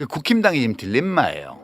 그 국힘당이 지금 딜레마예요.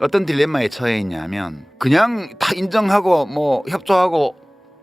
어떤 딜레마에 처해 있냐면 그냥 다 인정하고 뭐 협조하고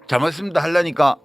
잘못했습니다 하려니까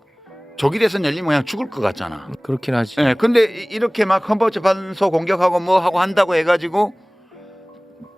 조기 대선 열리면 그냥 죽을 것 같잖아. 그렇긴 하지. 예, 근데 이- 이렇게 막 헌법재판소 공격하고 뭐 하고 한다고 해가지고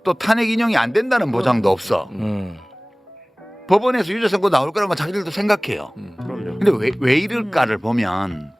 또 탄핵 인용이 안 된다는 보장도 없어. 음. 법원에서 유죄 선고 나올 거라고 자기들도 생각해요. 그럼요. 근데 왜, 왜 이럴까를 보면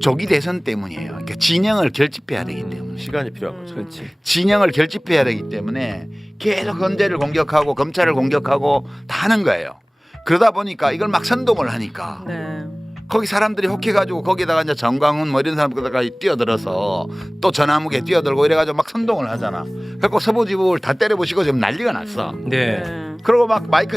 조기 대선 때문이에요. 그러니까 진영을 결집해야 되기 때문에. 시간이 필요한 거죠. 그렇지. 진영을 결집해야 되기 때문에 계속 헌재를 공격하고 검찰을 공격하고 다 하는 거예요. 그러다 보니까 이걸 막 선동을 하니까 네. 거기 사람들이 혹해가지고 거기다가 이제 정광훈 뭐 이런 사람들까지 뛰어들어서 또 전화무게 뛰어들고 이래가지고 막 선동을 하잖아. 그래고 서부지부를 다 때려부시고 지금 난리가 났어. 네. 네. 그러고 막 마이크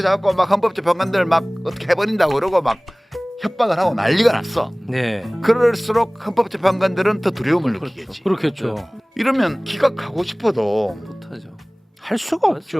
잡고 막 헌법재판관들 막 어떻게 해버린다고 그러고 막 협박을 하고 난리가 났어. 네. 그럴수록 헌법재판관들은 더 두려움을 느끼겠지. 그렇겠죠. 이러면 기각하고 싶어도 못하죠. 할 수가 없죠.